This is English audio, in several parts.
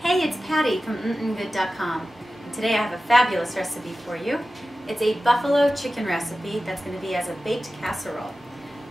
Hey, it's Patty from MMGood.com. And today I have a fabulous recipe for you. It's a buffalo chicken recipe that's going to be as a baked casserole.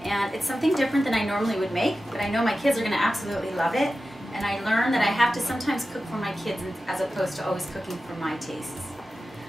And it's something different than I normally would make, but I know my kids are going to absolutely love it. And I learned that I have to sometimes cook for my kids as opposed to always cooking for my tastes.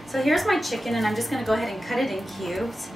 So here's my chicken and I'm just going to go ahead and cut it in cubes.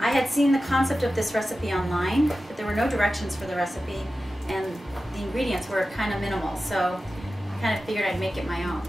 I had seen the concept of this recipe online, but there were no directions for the recipe and the ingredients were kind of minimal. So kind of figured I'd make it my own.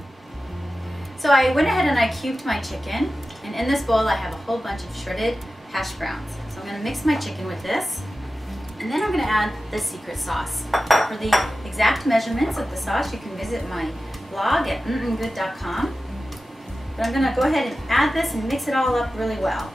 So I went ahead and I cubed my chicken, and in this bowl I have a whole bunch of shredded hash browns. So I'm going to mix my chicken with this, and then I'm going to add the secret sauce. For the exact measurements of the sauce, you can visit my blog at mmgood.com. But I'm going to go ahead and add this and mix it all up really well.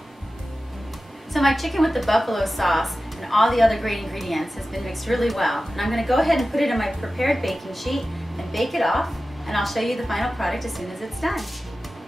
So my chicken with the buffalo sauce and all the other great ingredients has been mixed really well. And I'm going to go ahead and put it in my prepared baking sheet and bake it off and I'll show you the final product as soon as it's done.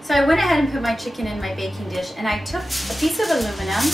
So I went ahead and put my chicken in my baking dish and I took a piece of aluminum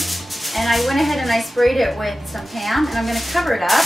and I went ahead and I sprayed it with some Pam and I'm going to cover it up.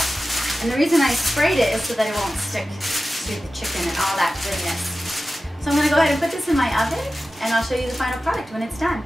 And the reason I sprayed it is so that it won't stick to the chicken and all that goodness. So I'm going to go ahead and put this in my oven and I'll show you the final product when it's done.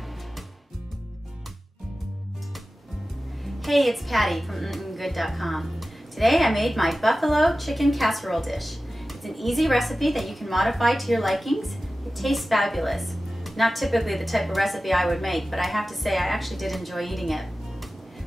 Hey, it's Patty from mmgood.com. Today I made my buffalo chicken casserole dish. It's an easy recipe that you can modify to your likings. It tastes fabulous. Not typically the type of recipe I would make, but I have to say I actually did enjoy eating it.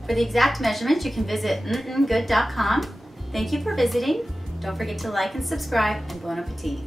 For the exact measurements, you can visit mmgood.com. Thank you for visiting. Don't forget to like and subscribe, and bon appetit.